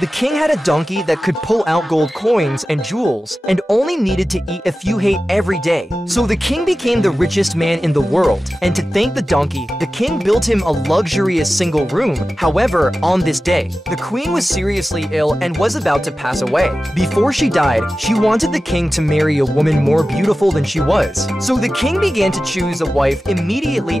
The king had a donkey that could pull out gold coins and jewels, and only needed to eat a few hay every day. So the king became the richest man in the world, and to thank the donkey, the king built him a luxurious single room. However, on this day, the queen was seriously ill and was about to pass away. Before she died, she wanted the king to marry a woman more beautiful than she was. So the king began to choose a wife immediately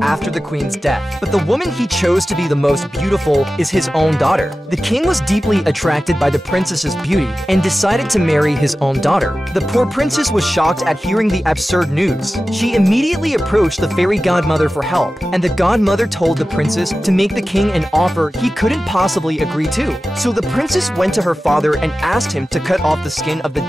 after the queen's death. But the woman he chose to be the most beautiful is his own daughter. The king was deeply attracted by the princess's beauty and decided to marry his own daughter. The poor princess was shocked at hearing the absurd news. She immediately approached the fairy godmother for help, and the godmother told the princess to make the king an offer he couldn't possibly agree to. So the princess went to her father and asked him to cut off the skin of the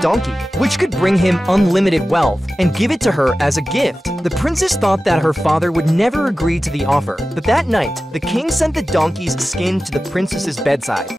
donkey, which could bring him unlimited wealth, and give it to her as a gift. The princess thought that her father would never agree to the offer, but that night, the king sent the donkey's skin to the princess's bedside.